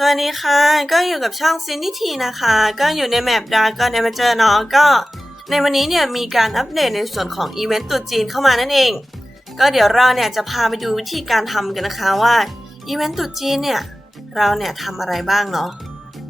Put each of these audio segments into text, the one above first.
สวัสดีค่ะ ก็อยู่กับช่องซินดี้ทีนะคะ ก็อยู่ในแมปดาร์ก็ในมาเจอเนาะก็ในวันนี้เนี่ยมีการอัปเดตในส่วนของอีเวนต์ตรุษจีนเข้ามานั่นเอง ก็เดี๋ยวเราเนี่ยจะพาไปดูวิธีการทำกันนะคะว่าอีเวนต์ตรุษจีนเนี่ยเราเนี่ยทำอะไรบ้างเนาะ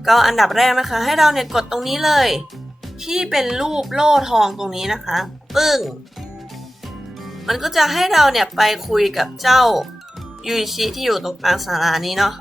ก็อันดับแรกนะคะ ให้เราเนี่ยกดตรงนี้เลย ที่เป็นรูปโล่ทองตรงนี้นะคะ ปึ้ง มันก็จะให้เราเนี่ยไปคุยกับเจ้ายูอิชิที่อยู่ตรงกลางศาลานี้เนาะ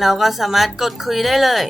เราก็สามารถกดคุยได้เลย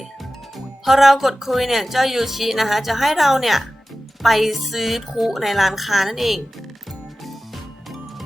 พอเรากดคุยเนี่ยเจ้ายูชินะคะจะให้เราเนี่ยไปซื้อพุในร้านค้านั่นเอง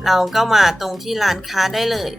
เราก็มาตรงที่ร้านค้าได้เลย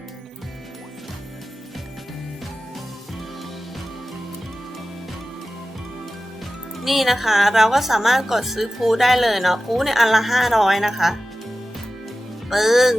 นี่นะคะเราก็สามารถกดซื้อพลุได้เลยเนาะพลุเนี่ยอันละ500 นะคะ ปึ้ง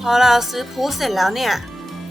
พอเราซื้อพลุเสร็จแล้วเนี่ย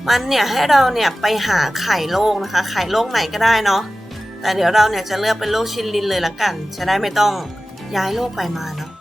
มันเนี่ยให้เราเนี่ยไปหาไข่โลกนะคะ ไข่โลกไหนก็ได้เนาะแต่เดี๋ยวเราเนี่ยจะเลือกเป็นโลกชินลินเลยละกัน จะได้ไม่ต้องย้ายโลกไปมาเนาะ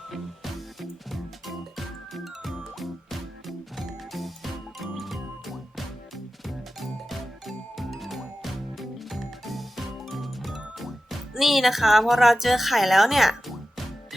นี่นะคะพอเราเจอไข่แล้วเนี่ย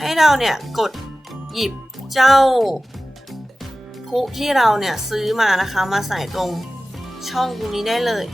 ให้เราเนี่ยกดหยิบเจ้าพลุที่เราเนี่ยซื้อมานะคะมาใส่ตรง ช่องตรงนี้ได้เลย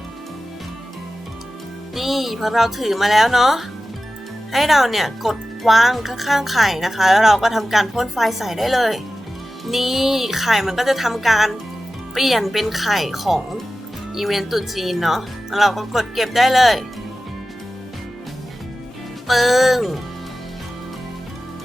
นี่พอเราถือมาแล้วเนาะให้เราเนี่ยกดวางข้างๆไข่นะคะ แล้วเราก็ทำการพ่นไฟใส่ได้เลย นี่ไข่มันก็จะทำการเปลี่ยนเป็นไข่ของอีเวนต์ตุจีนเนาะแล้วเราก็กดเก็บได้เลยปึ้ง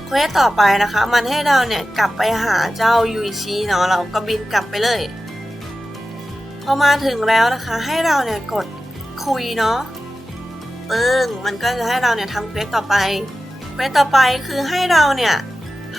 เควสต่อไปนะคะ มันให้เราเนี่ยกลับไปหาเจ้ายูอิชิเนาะเราก็บินกลับไปเลย พอมาถึงแล้วนะคะ ให้เราเนี่ยกดคุยเนาะปึ้งมันก็จะให้เราเนี่ยทำเควสต่อไปเควสต่อไปคือให้เราเนี่ย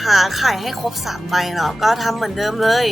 หาไข่ให้ครบสามใบเนาะก็ทำเหมือนเดิมเลย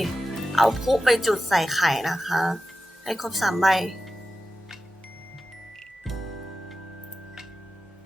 เอาพุไปจุดใส่ไข่นะคะ ให้ครบสามใบ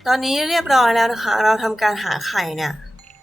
ตอนนี้เรียบร้อยแล้วนะคะ เราทำการหาไข่เนี่ย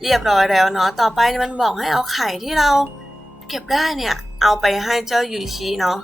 เรียบร้อยแล้วเนาะต่อไปมันบอกให้เอาไข่ที่เราเก็บได้เนี่ย เอาไปให้เจ้ายูชิเนาะ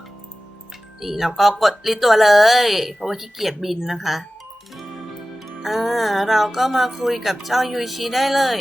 นี่เราก็กดรีตัวเลย เพราะว่าขี้เกียจบินนะคะ อ่า เราก็มาคุยกับเจ้ายูชิได้เลย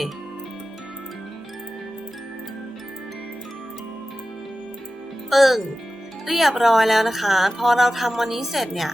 ปึ้ง เรียบร้อยแล้วนะคะ พอเราทำวันนี้เสร็จเนี่ย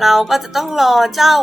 เราก็จะต้องรอเจ้า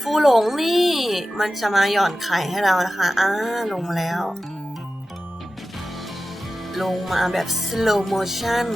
ฟูหลงนี่มันจะมาหย่อนไข่ให้เรานะคะ อ่า ลงมาแล้ว ลงมาแบบ slow motion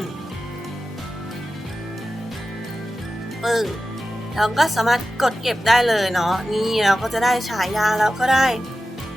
ปึ้งเราก็สามารถกดเก็บได้เลยเนาะนี่เราก็จะได้ฉายาแล้วก็ได้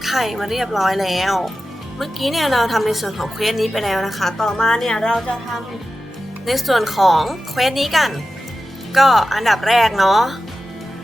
ไข่มาเรียบร้อยแล้ว เมื่อกี้เนี่ยเราทำในส่วนของเควสนี้ไปแล้วนะคะ ต่อมาเนี่ยเราจะทำในส่วนของเควสนี้กัน ก็อันดับแรกเนาะ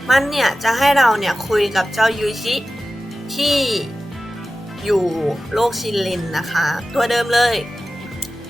มันเนี่ยจะให้เราเนี่ยคุยกับเจ้ายูชิที่อยู่โลกชินลินนะคะ ตัวเดิมเลย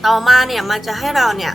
ต่อมาเนี่ยมันจะให้เราเนี่ย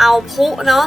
เอาพุเนาะ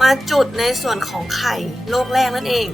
มาจุดในส่วนของไข่โลกแรกนั่นเอง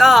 ก็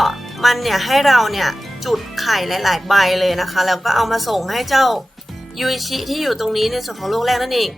มันเนี่ยให้เราเนี่ยจุดไข่หลาย ๆ ใบเลยนะคะ แล้วก็เอามาส่งให้เจ้ายูชิที่อยู่ตรงนี้ในส่วนของโลกแรกนั่นเอง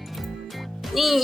นี่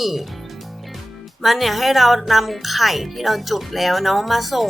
มันเนี่ยให้เรานำไข่ที่เราจุดแล้วเนาะมาส่ง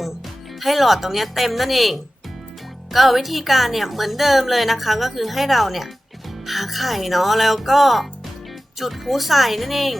ให้หลอดตรงนี้เต็มนั่นเอง ก็วิธีการเนี่ยเหมือนเดิมเลยนะคะก็คือให้เราเนี่ยหาไข่เนาะแล้วก็จุดพลุใส่นั่นเอง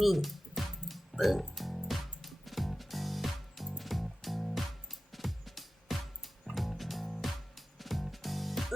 นี่ ปึ้ง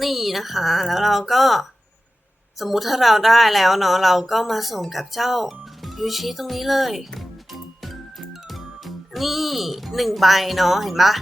นี่นะคะ แล้วเราก็สมมุติถ้าเราได้แล้วเนาะเราก็มาส่งกับเจ้ายูชิตรงนี้เลย นี่หนึ่งใบเนาะเห็นปะ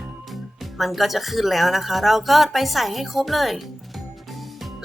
มันก็จะขึ้นแล้วนะคะ เราก็ไปใส่ให้ครบเลย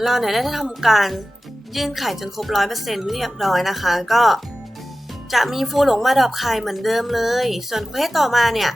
เราเนี่ยได้ทำการยื่นไข่จนครบร้อยเปอร์เซ็นต์เรียบร้อยนะคะ ก็ จะมีฟูหลงมาดอกไข่เหมือนเดิมเลย ส่วนเควสต่อมาเนี่ย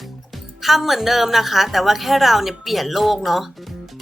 ทำเหมือนเดิมนะคะ แต่ว่าแค่เราเนี่ยเปลี่ยนโลกเนาะ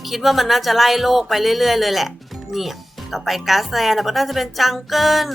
คิดว่ามันน่าจะไล่โลกไปเรื่อย ๆ เลยแหละ เนี่ยต่อไปกาสแลนแล้วก็น่าจะเป็นจังเกิล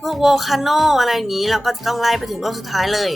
พวกโวคาโนอะไรอย่างนี้เราก็จะต้องไล่ไปถึงรอบสุดท้ายเลย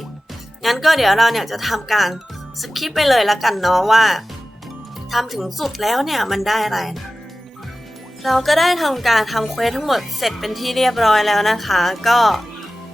งั้นก็เดี๋ยวเราเนี่ยจะทำการสคิปไปเลยละกันเนาะว่าทำถึงสุดแล้วเนี่ยมันได้อะไร เราก็ได้ทำการทำเควสทั้งหมดเสร็จเป็นที่เรียบร้อยแล้วนะคะ ก็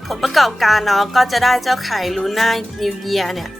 ผลประกอบการเนาะก็จะได้เจ้าไข่ลูน่านิวเยียเนี่ย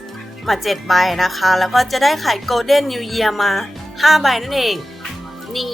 มา7ใบนะคะ แล้วก็จะได้ไข่โกลเด้นนิวเยียมา 5 ใบนั่นเอง นี่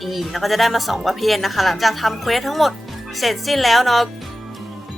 นี่แล้วก็จะได้มา 2 ประเภทนะคะ หลังจากทำเควสทั้งหมดเสร็จสิ้นแล้วเนาะ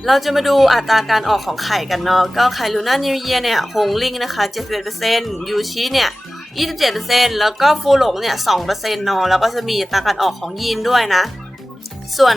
เราจะมาดูอัตราการออกของไข่กันเนาะก็ไข่ลูน่านิวเยียเนี่ยหงลิงนะคะ 71%ยูชิเนี่ย27%แล้วก็ฟูหลงเนี่ย2%เนาะแล้วก็จะมีอัตราการออกของยีนด้วยนะ ส่วน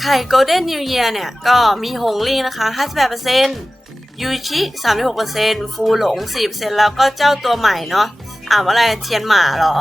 ไข่โกลเด้นนิวเยียเนี่ย ก็มีหงลิงนะคะ 58%ยูชิ 36%ฟูหลง 4%แล้วก็เจ้าตัวใหม่เนาะอ่านว่าอะไรเทียนหมาเหรอ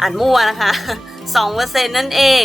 อ่านมั่วนะคะ 2%นั่นเอง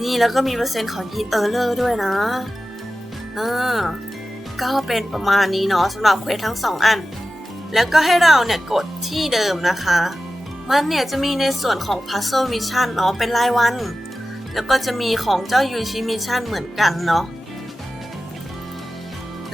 นี่แล้วก็มีเปอร์เซ็นต์ของยีนเออร์เลอร์ด้วยนะอ่าก็เป็นประมาณนี้เนาะสำหรับเควสทั้ง 2 อัน แล้วก็ให้เราเนี่ยกดที่เดิมนะคะ มันเนี่ยจะมีในส่วนของ Puzzle Mission เนาะเป็นรายวัน แล้วก็จะมีของเจ้ายูชิมิชั่นเหมือนกันเนาะ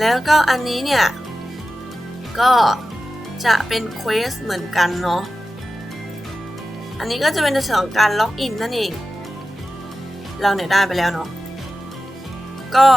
แล้วก็อันนี้เนี่ย ก็จะเป็นเควสเหมือนกันเนาะ อันนี้ก็จะเป็นในส่วนของการล็อกอินนั่นเอง เราเนี่ยได้ไปแล้วเนาะ ก็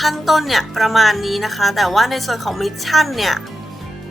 ขั้นต้นเนี่ยประมาณนี้นะคะ แต่ว่าในส่วนของมิชชั่นเนี่ย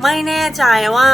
ไม่แน่ใจว่า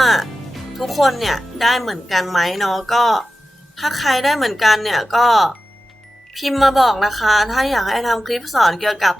ทุกคนเนี่ยได้เหมือนกันไหมเนาะก็ถ้าใครได้เหมือนกันเนี่ยก็ พิมพ์มาบอกนะคะ ถ้าอยากให้ทำคลิปสอนเกี่ยวกับ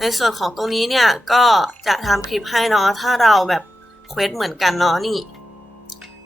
ในส่วนของตรงนี้เนี่ยก็จะทำคลิปให้เนาะถ้าเราแบบเควสเหมือนกันเนาะนี่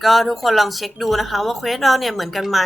ก็ทุกคนลองเช็คดูนะคะ ว่าเควสเราเนี่ยเหมือนกันไหม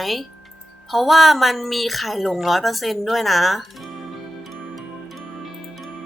เพราะว่ามันมีไข่หลงร้อยเปอร์เซนด้วยนะ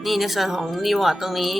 นี่ในส่วนของรีวอร์ดตรงนี้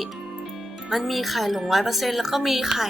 มันมีไข่หลงร้อยเปอร์เซ็นแล้วก็มีไข่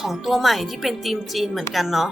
ของตัวใหม่ที่เป็นทีมจีนเหมือนกันเนาะ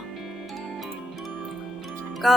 ก็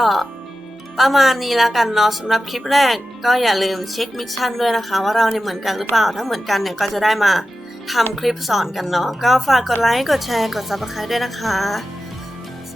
ประมาณนี้แล้วกันเนาะสำหรับคลิปแรกก็อย่าลืมเช็คมิชชั่นด้วยนะคะ ว่าเราเนี่ยเหมือนกันหรือเปล่า ถ้าเหมือนกันเนี่ยก็จะได้มาทำคลิปสอนกันเนาะก็ฝากกดไลค์กดแชร์กด subscribe ด้วยนะคะ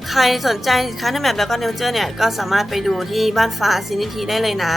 ใครสนใจสินค้าในแมปแล้วก็เนเจอร์เนี่ยก็สามารถไปดูที่บ้านฟ้าซินิทีได้เลยนะ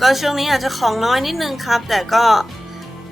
ก็ช่วงนี้อาจจะของน้อยนิดนึงครับ แต่ก็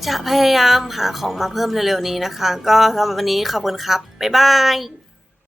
จะพยายามหาของมาเพิ่มเร็วๆนี้นะคะ ก็สำหรับวันนี้ขอบคุณครับบ๊ายบาย